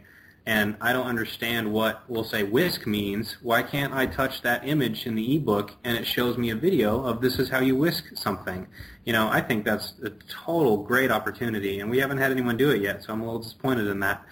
and I don't understand what we'll say whisk means, why can't I touch that image in the ebook and it shows me a video of this is how you whisk something? You know, I think that's a total great opportunity, and we haven't had anyone do it yet, so I'm a little disappointed in that.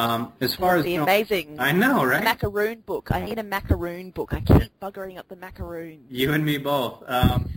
Um, as far as the you know, amazing, I know, right? Macaroon book. I need a macaroon book. I keep buggering up the macaroon. You and me both. Um,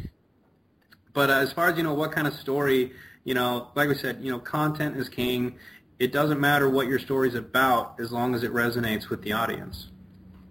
but uh, as far as you know, what kind of story, you know, like we said, you know, content is king. It doesn't matter what your story's about as long as it resonates with the audience.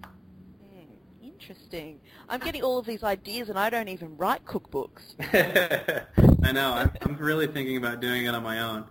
Mm, interesting. I'm getting all of these ideas, and I don't even write cookbooks. I know. I'm, I'm really thinking about doing it on my own.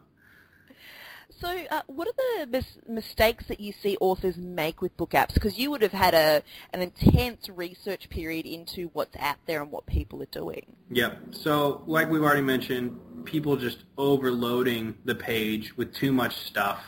So, uh, what are the mis- mistakes that you see authors make with book apps? Because you would have had a an intense research period into what's out there and what people are doing. Yep. So, like we've already mentioned, people just overloading the page with too much stuff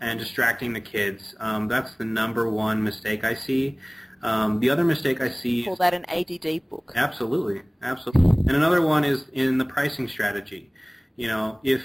and distracting the kids. Um, that's the number one mistake I see. Um, the other mistake I see call that an ADD book. Absolutely, absolutely. And another one is in the pricing strategy. You know, if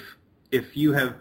if you have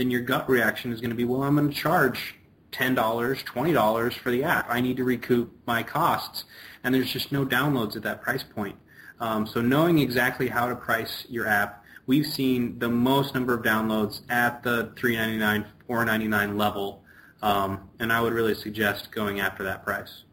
then your gut reaction is going to be, well, I'm going to charge $10, $20 for the app. I need to recoup my costs. And there's just no downloads at that price point. Um, so knowing exactly how to price your app, we've seen the most number of downloads at the $3.99, $4.99 level Um, and I would really suggest going after that price.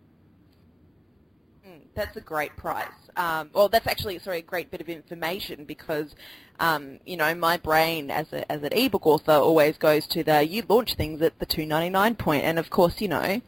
Mm, that's a great price. Um, well, that's actually sorry a great bit of information because um, you know my brain as a, as an ebook author always goes to the you launch things at the two ninety nine point, and of course you know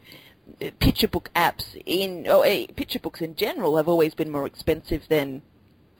picture book apps in or uh, picture books in general have always been more expensive than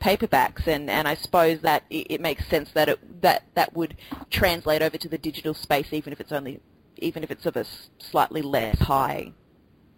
paperbacks, and, and I suppose that it, it makes sense that it, that that would translate over to the digital space, even if it's only even if it's of a slightly less high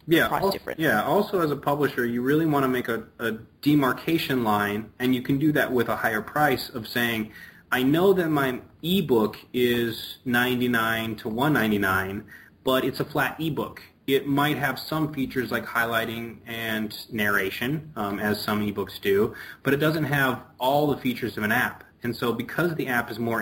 yeah, price also, difference. Yeah, also as a publisher, you really want to make a, a demarcation line, and you can do that with a higher price of saying, I know that my ebook is 99 to 199, but it's a flat ebook. It might have some features like highlighting and narration, um, as some ebooks do, but it doesn't have all the features of an app. And so because the app is more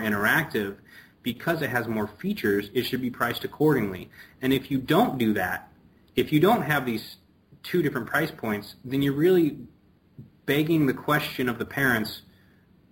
interactive, because it has more features, it should be priced accordingly. And if you don't do that, if you don't have these two different price points, then you're really begging the question of the parents,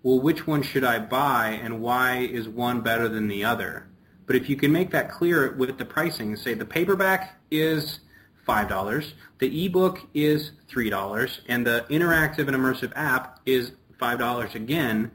well, which one should I buy and why is one better than the other? But if you can make that clear with the pricing, say the paperback is $5, the ebook is $3, and the interactive and immersive app is $5 again,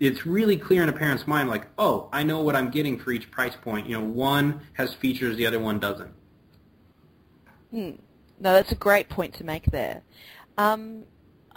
it's really clear in a parent's mind like, oh, I know what I'm getting for each price point. You know, one has features, the other one doesn't. Hmm. No, that's a great point to make there. Um,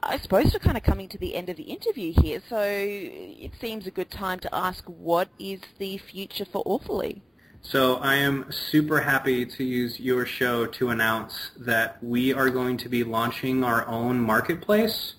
I suppose we're kind of coming to the end of the interview here, so it seems a good time to ask what is the future for Authorly? So I am super happy to use your show to announce that we are going to be launching our own marketplace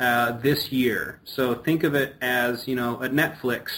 uh, this year. So think of it as, you know, a Netflix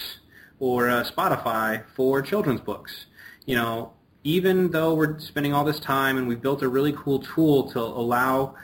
or a Spotify for children's books. You know, even though we're spending all this time and we've built a really cool tool to allow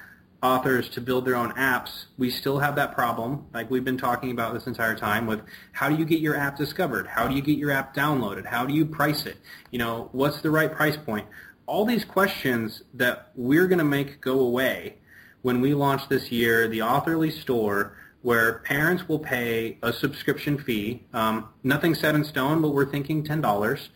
authors to build their own apps, we still have that problem, like we've been talking about this entire time, with how do you get your app discovered? How do you get your app downloaded? How do you price it? You know, what's the right price point? All these questions that we're going to make go away when we launch this year the Authorly store where parents will pay a subscription fee. Um, nothing set in stone, but we're thinking $10.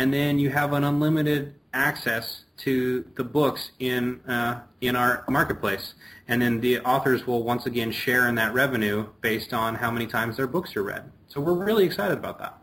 And then you have an unlimited access to the books in uh, in our marketplace, and then the authors will once again share in that revenue based on how many times their books are read. So we're really excited about that.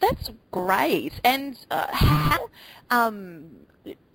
That's great. And uh, how? Um,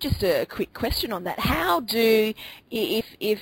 just a quick question on that. How do if if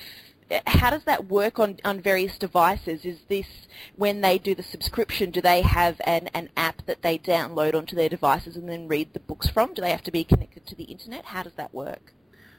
how does that work on, on various devices? Is this when they do the subscription, do they have an, an app that they download onto their devices and then read the books from? Do they have to be connected to the internet? How does that work?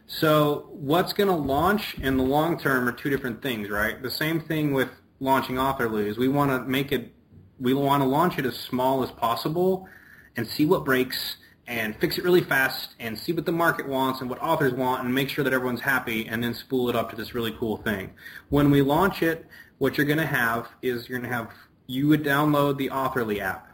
So what's going to launch in the long term are two different things, right? The same thing with launching Authorly is we want to make it, we want to launch it as small as possible and see what breaks and fix it really fast and see what the market wants and what authors want and make sure that everyone's happy and then spool it up to this really cool thing. When we launch it, what you're going to have is you're going to have, you would download the Authorly app.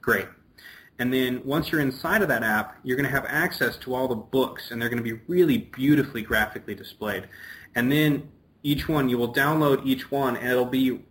Great. And then once you're inside of that app, you're going to have access to all the books and they're going to be really beautifully graphically displayed. And then each one, you will download each one and it'll be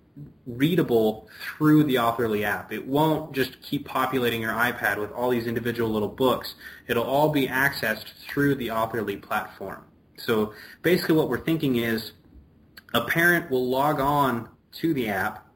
readable through the Authorly app. It won't just keep populating your iPad with all these individual little books. It'll all be accessed through the Authorly platform. So basically what we're thinking is a parent will log on to the app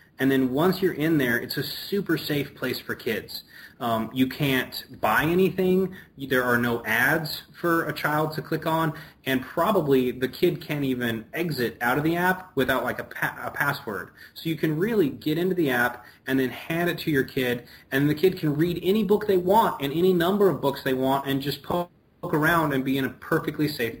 and then once you're in there, it's a super safe place for kids. Um, you can't buy anything. There are no ads for a child to click on, and probably the kid can't even exit out of the app without like a, pa- a password. So you can really get into the app and then hand it to your kid, and the kid can read any book they want and any number of books they want, and just poke around and be in a perfectly safe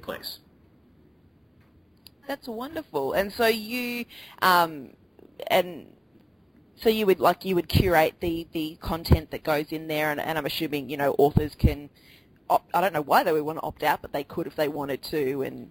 place. That's wonderful. And so you, um, and so you would like you would curate the, the content that goes in there, and, and I'm assuming you know authors can. Opt, I don't know why they would want to opt out, but they could if they wanted to, and.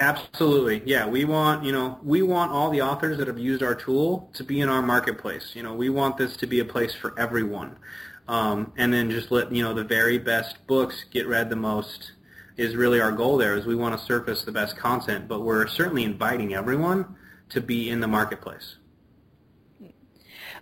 Absolutely, yeah. We want you know we want all the authors that have used our tool to be in our marketplace. You know we want this to be a place for everyone, um, and then just let you know the very best books get read the most is really our goal. There is we want to surface the best content, but we're certainly inviting everyone to be in the marketplace.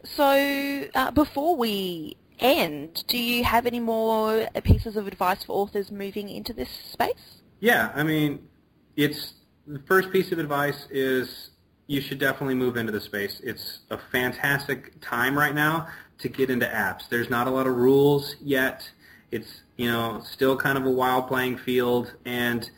So uh, before we end, do you have any more pieces of advice for authors moving into this space? Yeah, I mean, it's the first piece of advice is you should definitely move into the space. It's a fantastic time right now to get into apps. There's not a lot of rules yet. It's you know still kind of a wild playing field, and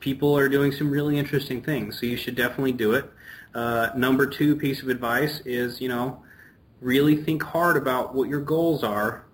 people are doing some really interesting things. So you should definitely do it. Uh, number two piece of advice is you know really think hard about what your goals are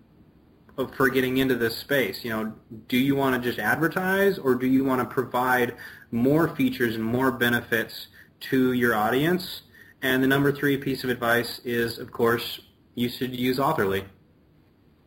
for getting into this space. You know, do you want to just advertise or do you want to provide more features and more benefits to your audience? And the number three piece of advice is, of course, you should use Authorly.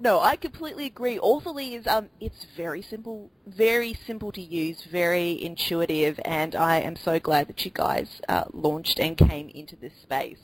no, I completely agree. Authorly is um, it's very simple, very simple to use, very intuitive, and I am so glad that you guys uh, launched and came into this space.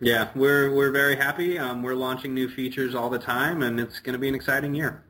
Yeah, we're we're very happy. Um, we're launching new features all the time, and it's going to be an exciting year.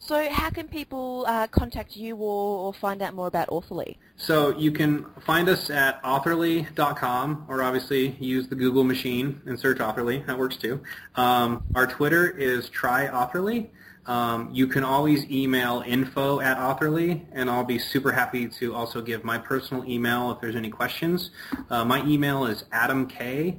So how can people uh, contact you or, or, find out more about Authorly? So you can find us at authorly.com or obviously use the Google machine and search Authorly. That works too. Um, our Twitter is tryauthorly. Um, you can always email info at Authorly, and I'll be super happy to also give my personal email if there's any questions. Uh, my email is adamk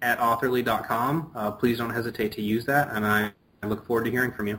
at authorly.com. Uh, please don't hesitate to use that, and I, I look forward to hearing from you.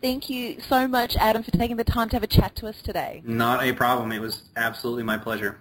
Thank you so much, Adam, for taking the time to have a chat to us today. Not a problem. It was absolutely my pleasure.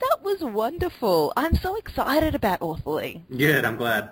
That was wonderful. I'm so excited about Authorly. Good. I'm glad.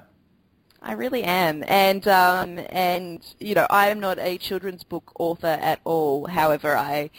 I really am, and um, and you know, I am not a children's book author at all. However, I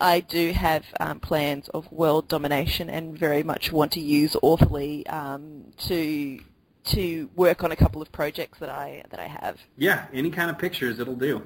I do have um, plans of world domination and very much want to use Authorly um, to to work on a couple of projects that I that I have. Yeah, any kind of pictures, it'll do.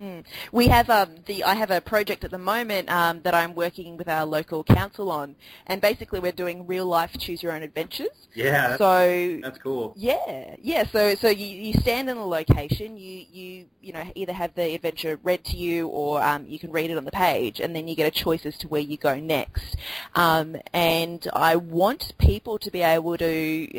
Mm. We have um, the I have a project at the moment um, that I'm working with our local council on, and basically we're doing real life choose your own adventures. Yeah, that's, so that's cool. Yeah, yeah. So so you, you stand in a location, you you you know either have the adventure read to you or um, you can read it on the page, and then you get a choice as to where you go next. Um, and I want people to be able to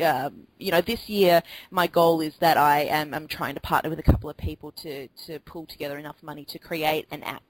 um, you know, this year my goal is that I am I'm trying to partner with a couple of people to, to pull together enough money to create an app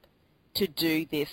to do this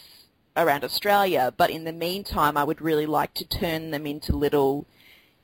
around Australia. But in the meantime, I would really like to turn them into little,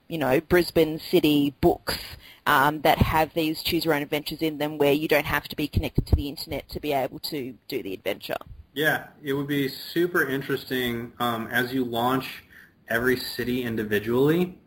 you know, Brisbane city books um, that have these choose your own adventures in them where you don't have to be connected to the internet to be able to do the adventure. Yeah, it would be super interesting um, as you launch every city individually.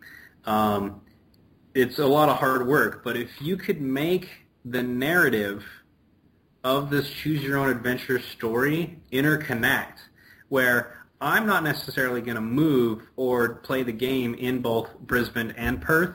Um, it's a lot of hard work, but if you could make the narrative of this choose your own adventure story interconnect where I'm not necessarily going to move or play the game in both Brisbane and Perth,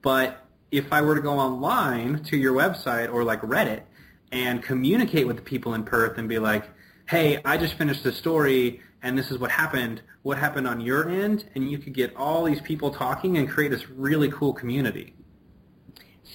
but if I were to go online to your website or like Reddit and communicate with the people in Perth and be like, hey, I just finished the story and this is what happened, what happened on your end, and you could get all these people talking and create this really cool community.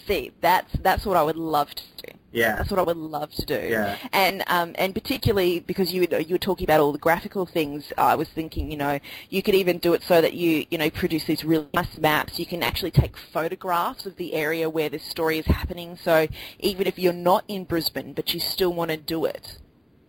See, that's that's what I would love to do. Yeah, that's what I would love to do. Yeah, and um, and particularly because you you were talking about all the graphical things, I was thinking, you know, you could even do it so that you you know produce these really nice maps. You can actually take photographs of the area where this story is happening. So even if you're not in Brisbane, but you still want to do it,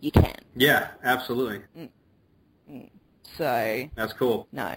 you can. Yeah, absolutely. Mm. Mm. So that's cool. No,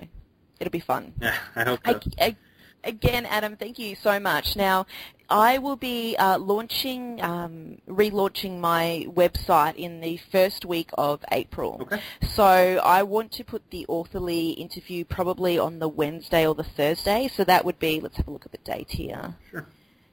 it'll be fun. Yeah, I hope so. I, I, again, Adam, thank you so much. Now, I will be uh, launching, um, relaunching my website in the first week of April. Okay. So I want to put the Authorly interview probably on the Wednesday or the Thursday. So that would be, let's have a look at the date here. Sure.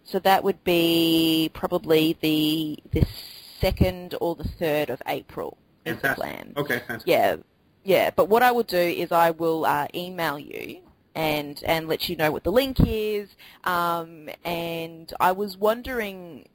So that would be probably the the second or the third of April. Is the plan. Okay. Fantastic. Yeah. Yeah, but what I will do is I will uh, email you and and let you know what the link is. Um, and I was wondering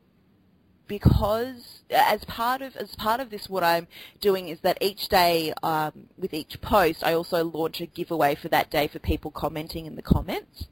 because as part of as part of this, what I'm doing is that each day um, with each post, I also launch a giveaway for that day for people commenting in the comments.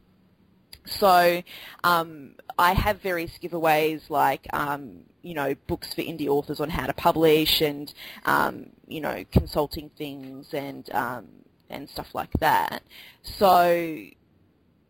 So um, I have various giveaways like um, you know books for indie authors on how to publish and um, you know consulting things and um, and stuff like that. So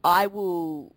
I will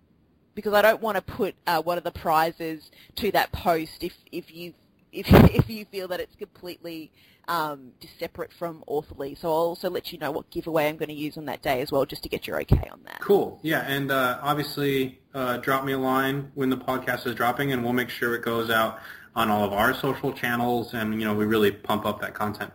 because I don't want to put uh, one of the prizes to that post if if you if if you feel that it's completely um, separate from Authorly. So I'll also let you know what giveaway I'm going to use on that day as well, just to get your okay on that. Cool. Yeah, and uh, obviously uh, drop me a line when the podcast is dropping, and we'll make sure it goes out on all of our social channels, and you know we really pump up that content.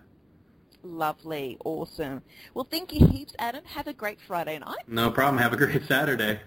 Lovely, awesome. Well, thank you heaps, Adam. Have a great Friday night. No problem. Have a great Saturday.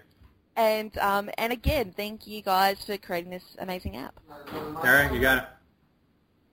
And um, and again, thank you guys for creating this amazing app. All right, you got it.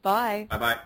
Bye. Bye bye.